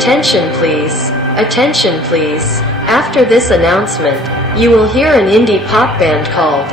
Attention please. Attention please. After this announcement, you will hear an indie pop band called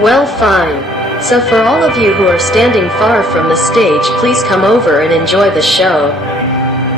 Well Fine. So for all of you who are standing far from the stage, please come over and enjoy the show.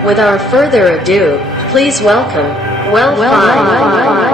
Without further ado, please welcome Well, Fine.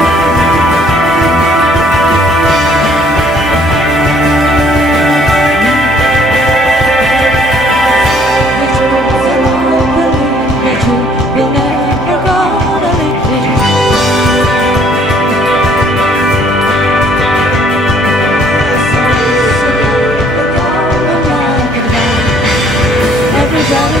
Halo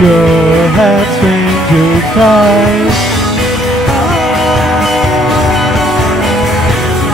your heads when you cry.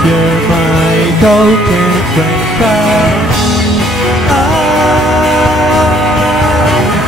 You're my golden rainbow.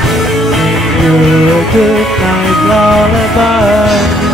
Sing you good night lullaby.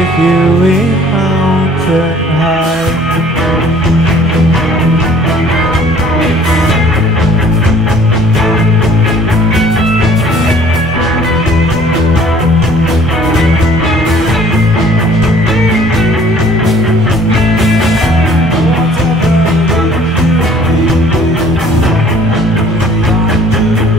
If you in mountain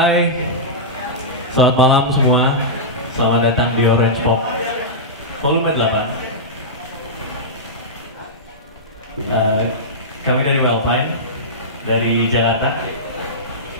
Hai, selamat malam semua. Selamat datang di Orange Pop volume 8. Eh, kami dari Wellfine, dari Jakarta.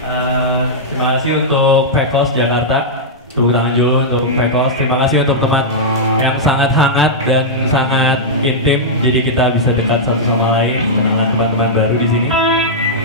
Eh, terima kasih untuk Pekos Jakarta. Tepuk tangan dulu untuk Pekos. Terima kasih untuk teman yang sangat hangat dan sangat intim. Jadi kita bisa dekat satu sama lain, kenalan teman-teman baru di sini.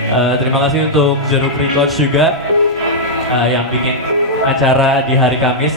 Eh, terima kasih untuk Jeruk Records juga eh, yang bikin acara di hari Kamis.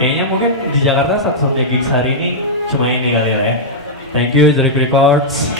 Kayaknya mungkin di Jakarta satu-satunya gigs hari ini cuma ini kali ya. Thank you Jeruk Records.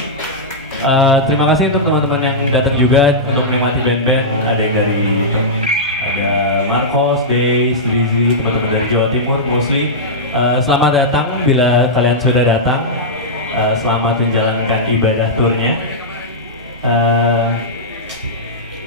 Eh, terima kasih untuk teman-teman yang datang juga untuk menikmati band-band. Ada yang dari ada Marcos, Days, Lizzy, teman-teman dari Jawa Timur mostly. Eh, selamat datang bila kalian sudah datang. Eh, selamat menjalankan ibadah turnya. Eh,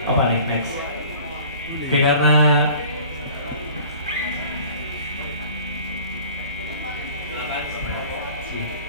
apa nih next? Oke, karena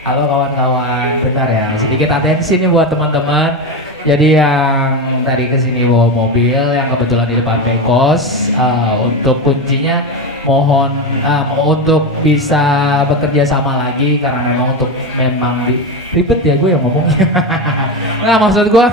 Halo kawan-kawan, bentar ya, sedikit atensi nih buat teman-teman. Jadi yang tadi ke sini bawa mobil, yang kebetulan di depan Pekos, eh, untuk kuncinya mohon eh, untuk bisa bekerja sama lagi karena memang untuk memang ribet ya gue yang ngomongnya. Nggak maksud gue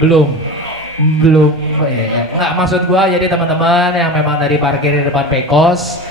belum belum eh, nggak maksud gue jadi teman-teman yang memang dari parkir di depan Pekos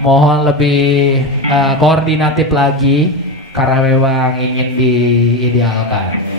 mohon lebih eh, koordinatif lagi karena memang ingin diidealkan.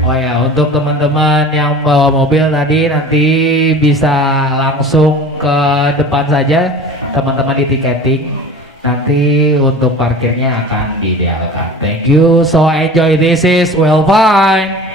Oh ya, untuk teman-teman yang bawa mobil tadi nanti bisa langsung ke depan saja teman-teman di tiketing. Nanti untuk parkirnya akan diidealkan. Thank you. So enjoy this is well fine.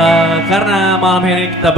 Eh, karena malam ini kita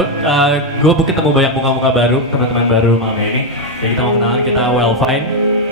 gue ketemu banyak muka-muka baru, teman-teman baru malam ini. Jadi kita mau kenalan kita well fine.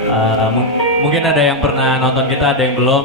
Eh, mung- mungkin ada yang pernah nonton kita, ada yang belum.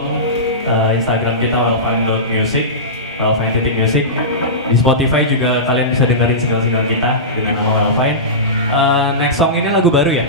Eh, Instagram kita wellfine.music, wellfine titik music. Di Spotify juga kalian bisa dengerin single-single kita dengan nama Wellfine. Eh, next song ini lagu baru ya?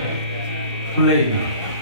Rule.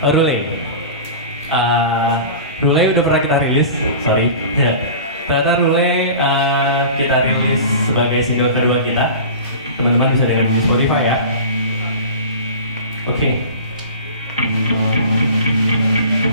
Oh, Rule. Uh, Rule udah pernah kita rilis, sorry. Ya. Ternyata Rule uh, kita rilis sebagai single kedua kita. Teman-teman bisa dengerin di Spotify ya. Oke.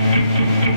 fantasy.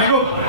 Ya,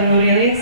baru rilis.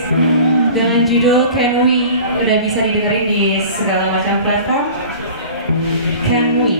Dengan judul Can We? Udah bisa didengerin di segala macam platform. Can We?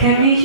Can we?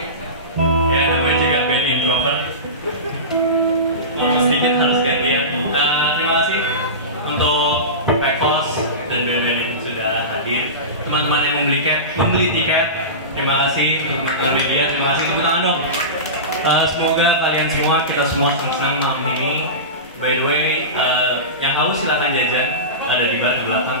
ada di bar di belakang.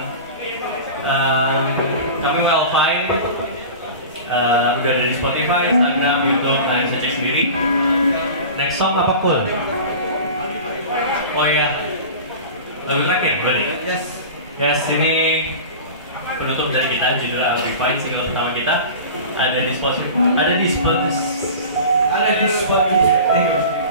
Uh, kami well fine. Uh, udah ada di Spotify, Instagram, YouTube, kalian bisa cek sendiri. Next song apa cool? Oh iya, lagu terakhir boleh? Yes. Yes, ini penutup dari kita judul Amplified single pertama kita ada di Spotify, ada di Spotify, ada di Spotify.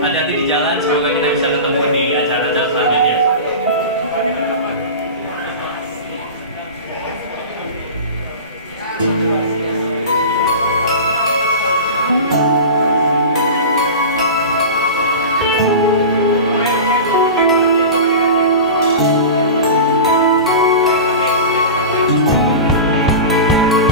hati-hati di jalan semoga kita bisa ketemu.